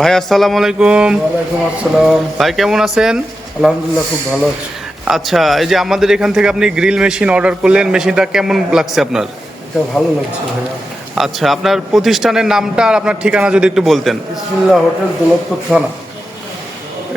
ভাই আসসালামু আলাইকুম। ওয়ালাইকুম আসসালাম। ভাই কেমন আছেন? আলহামদুলিল্লাহ খুব ভালো আছি। আচ্ছা এই যে আমাদের এখান থেকে আপনি গ্রিল মেশিন অর্ডার করলেন মেশিনটা কেমন লাগছে আপনার? এটা ভালো লাগছে ভাইয়া। আচ্ছা আপনার প্রতিষ্ঠানের নামটা আর আপনার ঠিকানা যদি একটু বলতেন। বিসমিল্লাহ হোটেল দৌলতপুর থানা।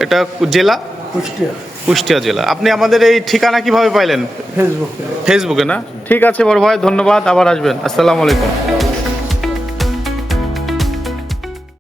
এটা জেলা? কুষ্টিয়া। কুষ্টিয়া জেলা। আপনি আমাদের এই ঠিকানা কীভাবে পাইলেন? ফেসবুকে। ফেসবুকে না? ঠিক আছে বড় ভাই ধন্যবাদ আবার আসবেন। আসসালামু আলাইকুম।